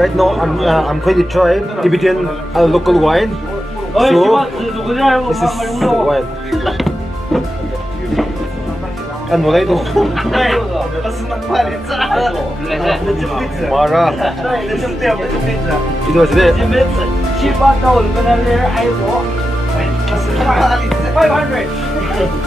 right now I'm uh, I'm going to try Tibetan uh, local wine. So this is wine. And what I do? Mara. It was there.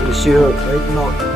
It's here right now.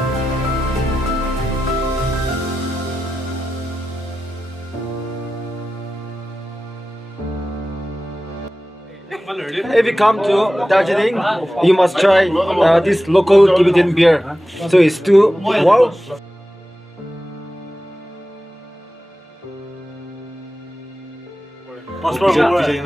If you come to Darjeeling, you must try uh, this local Tibetan beer. So it's too wow.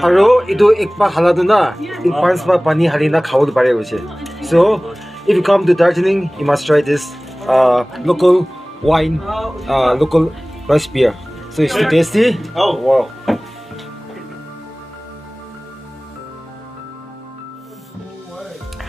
আৰু এইটো এক পাক হালাটো না এই পাঁচ পাক পানী হালি না খাব পাৰে গৈছে চ' if you come to Darjeeling, you must try this uh, local wine, uh, local rice beer. So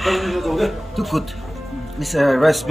It's too tasty. Oh wow! Too good. This uh, rice